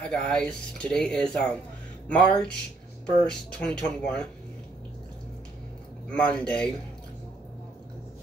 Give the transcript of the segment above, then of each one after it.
Hi guys, today is um March 1st, 2021. Monday.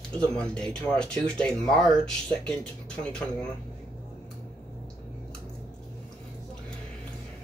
It was a Monday. Tomorrow's Tuesday, March 2nd, 2021.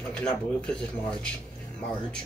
I cannot believe this is March. March.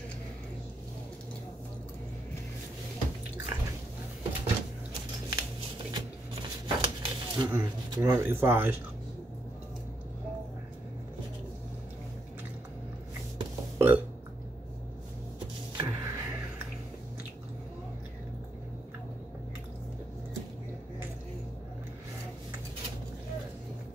Mm-mm. Remember, five.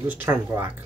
Let's turn black.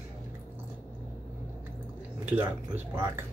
Do that. It's black.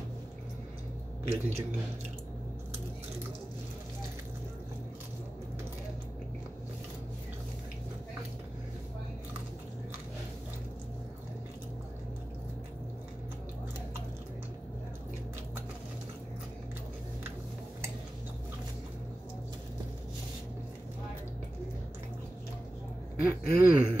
Mm-mm.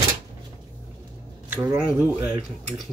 The wrong root is it's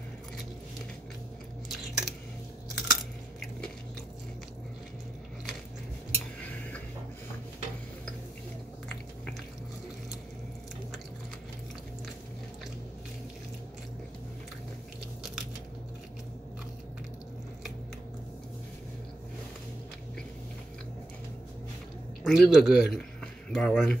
You look good, by the way.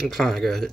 I'm kind of good.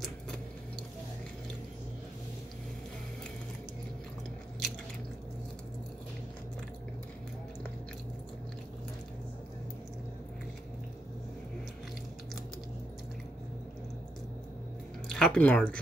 Happy March.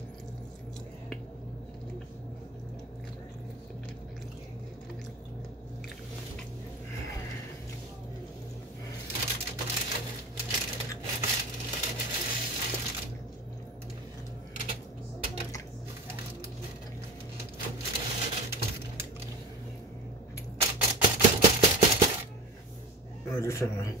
Or just something.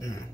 Mm.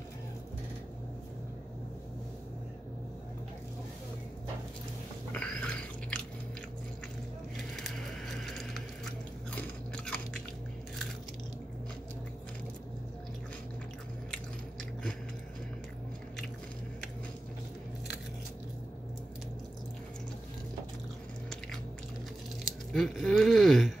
Mm-mm.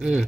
Mm.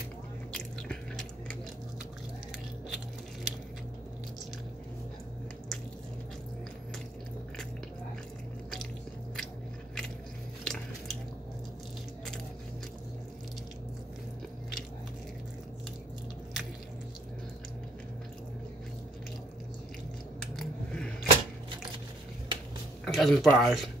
Got some fries.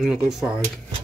Mm, good fries.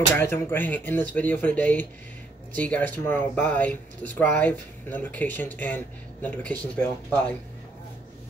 Well guys, I'm gonna go ahead and end this video for today. See you guys tomorrow. Bye. Subscribe, notifications, and notifications bell. Bye.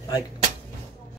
Like.